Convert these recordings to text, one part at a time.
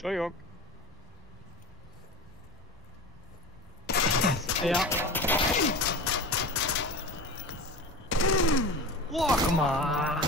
Entschuldigung. Ja. Boah, guck mal.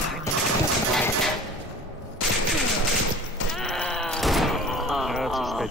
Ja, zu spät.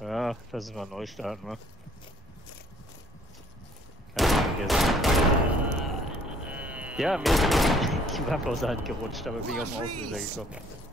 Ja, das ist mal Neustart, ne? Ich vergessen. Ja, mir ist die Waffe aus der Hand gerutscht, aber bin ich auf den Auslöser gekommen.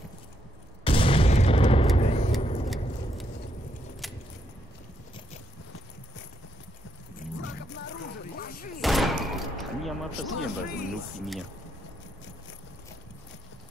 Kann ja mal passieren bei so einem Noob wie mir.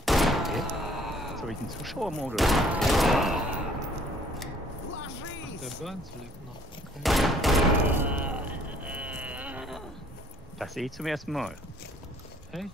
Okay. Jetzt habe ich einen Zuschauermodus. Der Burns lebt noch. Das sehe ich zum ersten Mal. Hey?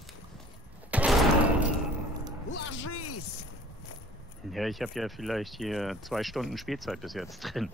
Ja, ich habe ja vielleicht hier zwei Stunden Spielzeit bis jetzt drin.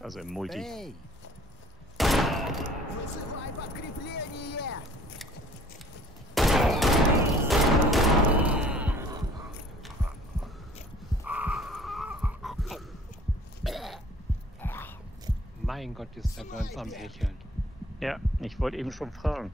Also im Multi. Эй! Вызывай подкрепление! Mein Gott, ist der Burns am Hecheln. Ja, ich wollte eben schon fragen.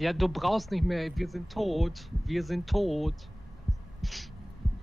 Ja, du brauchst nicht mehr. Wir sind tot. Wir sind tot.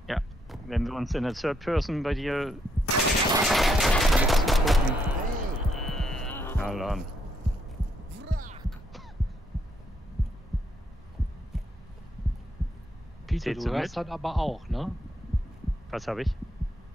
Ja, wenn wir uns in der Third Person bei dir zugucken. Ja, laden. Peter, Zählst du hörst mit? das aber auch, ne? Was habe ich?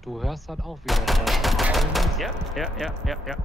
Du hörst das auch wieder. Ja, ja, ja, ja, ja.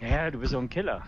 Ja, du bist so ein Killer.